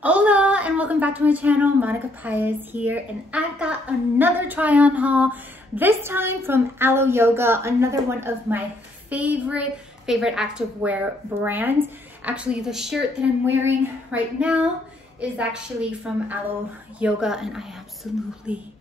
Hola and welcome back to my channel. Monika Paez here and I've got another try on haul. This time from Alo Yoga, another one of my favorite, favorite activewear brands. Actually, the shirt that I'm wearing right now is actually from Alo Yoga and I absolutely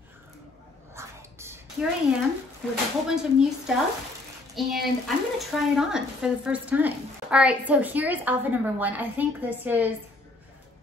love it. Here I am with a whole bunch of new stuff and I'm gonna try it on for the first time. All right, so here is outfit number one. I think this is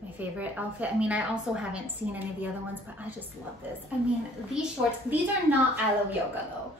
my favorite outfit. I mean, I also haven't seen any of the other ones, but I just love this. I mean, these shorts, these are not Alo Yoga though.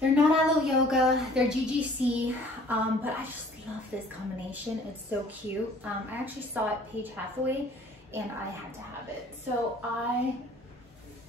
They're not Alo Yoga, they're GGC, um, but I just love this combination. It's so cute. Um, I actually saw it Paige Hathaway and I had to have it. So I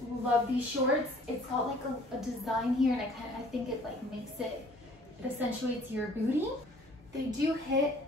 love these shorts. It's got like a, a design here and I, kind of, I think it like makes it, it accentuates your booty. They do hit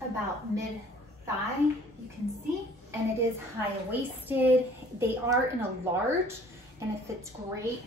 about mid thigh, you can see, and it is high-waisted. They are in a large and it fits great.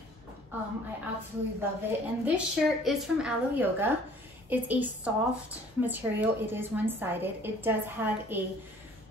Um, I absolutely love it. And this shirt is from Alo Yoga. It's a soft material. It is one-sided. It does have a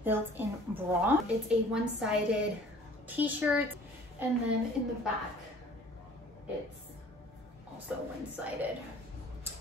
built-in bra. It's a one-sided t-shirt. And then in the back, it's also one-sided.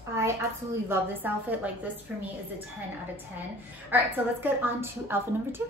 I absolutely love this outfit. Like this for me is a 10 out of 10. All right, so let's get on to outfit number two.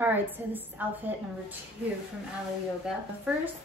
All right, so this is outfit number two from Alo Yoga. The first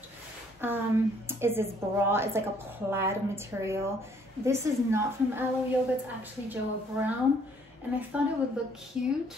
um, is this bra. It's like a plaid material. This is not from Alo Yoga. It's actually Joah Brown. And I thought it would look cute.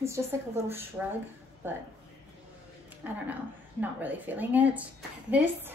It's just like a little shrug, but I don't know. Not really feeling it. This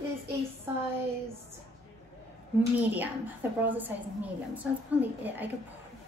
is a size medium. The bra is a size medium, so that's probably it. I could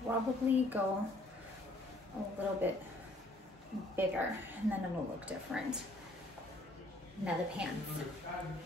probably go a little bit bigger and then it'll look different. Now the pants,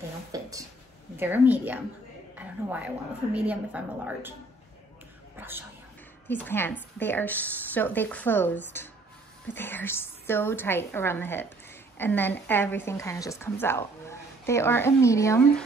they don't fit. They're a medium. I don't know why I went with a medium if I'm a large, but I'll show you. These pants, they are so, they closed, but they are so tight around the hip. And then everything kind of just comes out. They are a medium.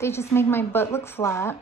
They just make my butt look flat.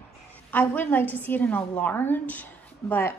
I would like to see it in a large, but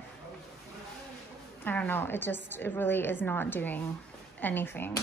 I don't know. It just, it really is not doing anything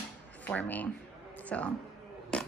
for me. So, all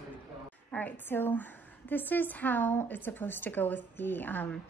right. So this is how it's supposed to go with the um,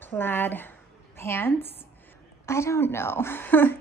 plaid pants. I don't know.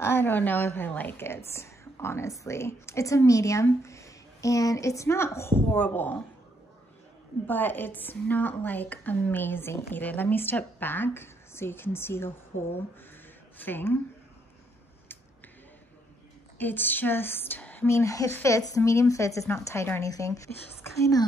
I don't know if I like it, honestly. It's a medium and it's not horrible but it's not like amazing either. Let me step back so you can see the whole thing. It's just, I mean, it fits, the medium fits, it's not tight or anything. It's just kind of,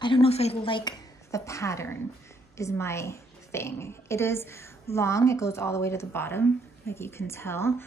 I don't know if I like the pattern is my thing. It is long, it goes all the way to the bottom, like you can tell.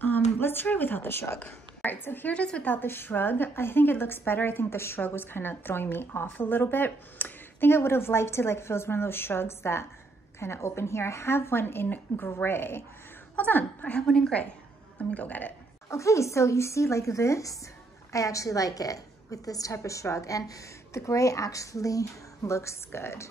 Um, let's try without the shrug. Right, so here it is without the shrug. I think it looks better. I think the shrug was kind of throwing me off a little bit. I think I would have liked it like if it was one of those shrugs that kind of open here. I have one in gray. Hold on, I have one in gray. Let me go get it. Okay, so you see like this, I actually like it with this type of shrug and the gray actually looks good.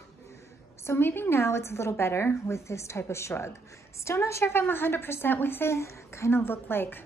So maybe now it's a little better with this type of shrug. Still not sure if I'm 100% with it. Kind of look like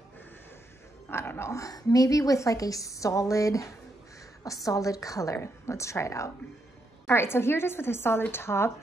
I don't know, maybe with like a solid, a solid color. Let's try it out. All right, so here it is with a solid top.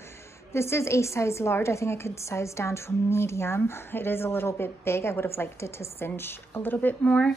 This is a size large. I think I could size down to a medium. It is a little bit big. I would have liked it to cinch a little bit more.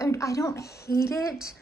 I, I don't hate it,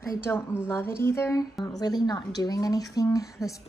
but I don't love it either. I'm really not doing anything. This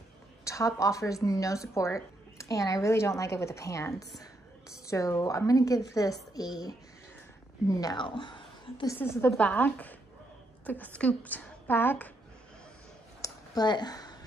top offers no support and I really don't like it with the pants. So I'm gonna give this a no. This is the back, like a scooped back, but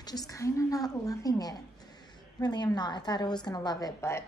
just kind of not loving it. Really am not. I thought I was gonna love it, but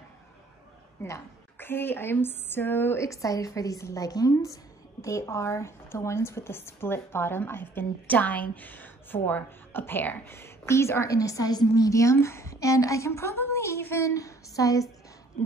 no. Okay, I am so excited for these leggings. They are the ones with the split bottom. I've been dying for a pair. These are in a size medium and I can probably even size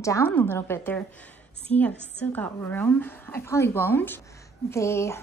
down a little bit. They're, see, I've still got room. I probably won't, they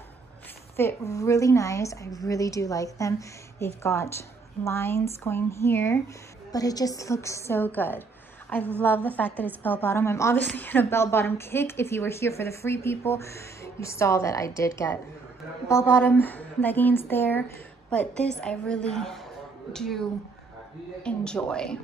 fit really nice. I really do like them. They've got lines going here, but it just looks so good. I love the fact that it's bell bottom. I'm obviously in a bell bottom kick. If you were here for the free people, you saw that I did get bell bottom leggings there. But this I really do enjoy.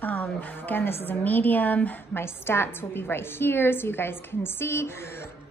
Um, again, this is a medium. My stats will be right here so you guys can see.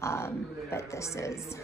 Um, but this is,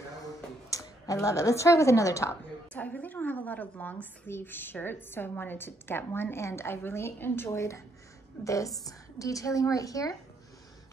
I love it. Let's try it with another top. So I really don't have a lot of long sleeve shirts, so I wanted to get one and I really enjoyed this detailing right here.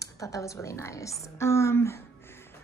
I thought that was really nice. Um,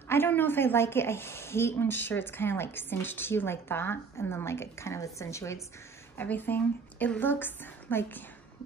I don't know if I like it. I hate when shirts kind of like cinch to you like that and then like it kind of accentuates everything. It looks like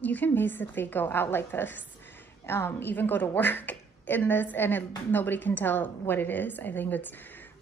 you can basically go out like this, um, even go to work in this and it, nobody can tell what it is. I think it's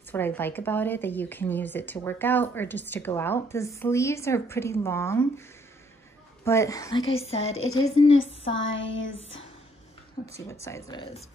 that's what I like about it, that you can use it to work out or just to go out. The sleeves are pretty long, but like I said, it is in a size, let's see what size it is.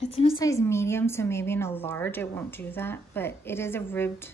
It's in a size medium, so maybe in a large it won't do that, but it is a ribbed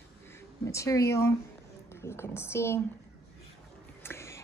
material, you can see.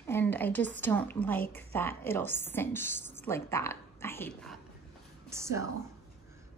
And I just don't like that it'll cinch like that. I hate that. So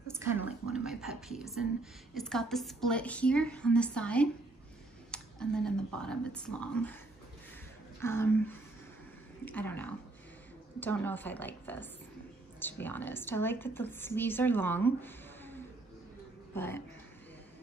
that's kind of like one of my pet peeves. And it's got the split here on the side. And then in the bottom, it's long. Um, I don't know. Don't know if I like this, to be honest. I like that the sleeves are long, but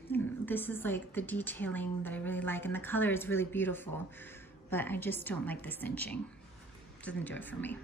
this is like the detailing that I really like. And the color is really beautiful, but I just don't like the cinching. Doesn't do it for me.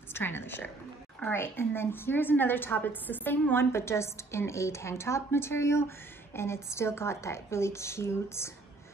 Let's try another shirt. All right, and then here's another top. It's the same one, but just in a tank top material. And it's still got that really cute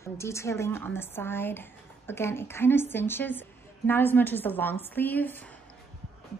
um, detailing on the side. Again, it kind of cinches, not as much as the long sleeve,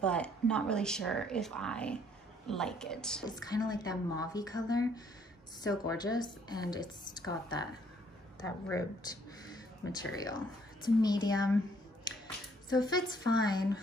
but not really sure if I like it. It's kind of like that mauve color, so gorgeous. And it's got that, that ribbed material. It's medium, so it fits fine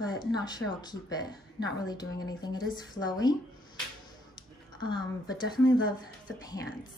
but not sure I'll keep it. Not really doing anything. It is flowy, um, but definitely love the pants.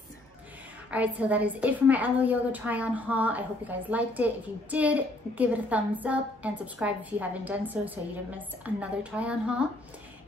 All right, so that is it for my Alo Yoga try-on haul. I hope you guys liked it. If you did, give it a thumbs up and subscribe if you haven't done so so you don't miss another try-on haul.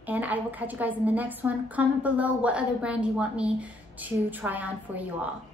And I will catch you guys in the next one. Comment below what other brand you want me to try on for you all.